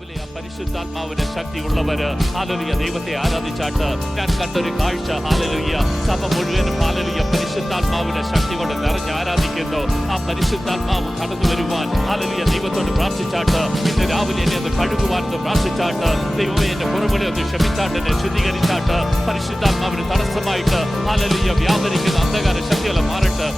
രാവിലെ ആ പരിശുദ്ധാത്മാവിന്റെ ശക്തി ഉള്ളവര് ഹാലലിയ ദൈവത്തെ ആരാധിച്ചാട്ട് ഞാൻ കണ്ടൊരു കാഴ്ച. ഹാലലിയ സഭ മുഴുവനും ഹാലലിയ പരിശുദ്ധാത്മാവിന്റെ ശക്തി കൊണ്ട് നിറഞ്ഞ് ആരാധിക്കുന്നു. ആ പരിശുദ്ധാത്മാവ് കടന്നു വരുവാൻ ഹാലലിയ ദൈവത്തോട് പ്രാർത്ഥിച്ചാട്ട് ഇന്ന് രാവിലെ എന്നെ ഒന്ന് കഴുകുവാൻ പ്രാർത്ഥിച്ചാട്ട് ദൈവമേ എന്റെ പുറമൊഴി ഒന്ന് ക്ഷമിച്ചാട്ട് എന്നെ ശുദ്ധീകരിച്ചാട്ട് പരിശുദ്ധാത്മാവിന് തടസ്സമായിട്ട് ഹാലലിയ വ്യാപരിക്കുന്ന അന്ധകാര ശക്തികളെ മാറട്ട്.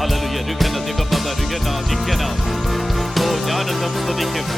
ഹാലലിയ രുഗന ദിഗപദ രുഗന ദിഗന வேதம் துதிக்கும்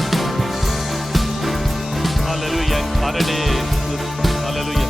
அலலுய கரடே அலலுய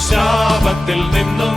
ശാപത്തിൽ നിന്നും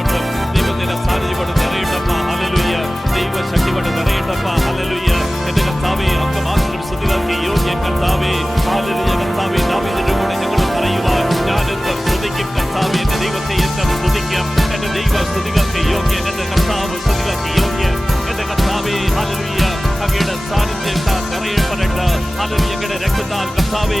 സ്തുതികൾക്ക് യോഗ്യൻ എന്റെ കർത്താവ് സ്തുതികൾക്ക് യോഗ്യൻ എന്റെ കർത്താവേ ഹലലുയ്യ അങ്ങയുടെ സാന്നിധ്യത്താൽ നിറയപ്പെടട്ട് ഹലലു അങ്ങയുടെ രക്തത്താൽ കർത്താവേ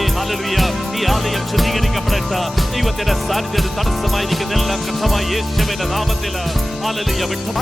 ഈ ആലയം ശുദ്ധീകരിക്കപ്പെടട്ട് ദൈവത്തിന്റെ സാന്നിധ്യത്തിൽ തടസ്സമായിരിക്കുന്നെല്ലാം കർത്താവായ യേശുവിന്റെ നാമത്തിൽ ഹലലുയ്യ വിട്ടു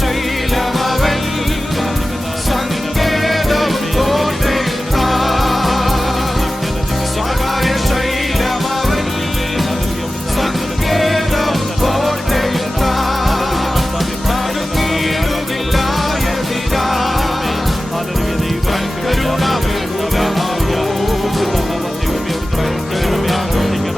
ശൈലമവൻ സങ്കേതം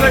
We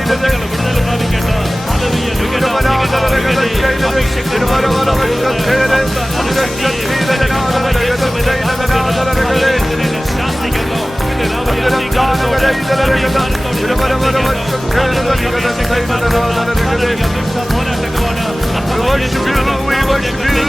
worship you, we worship you.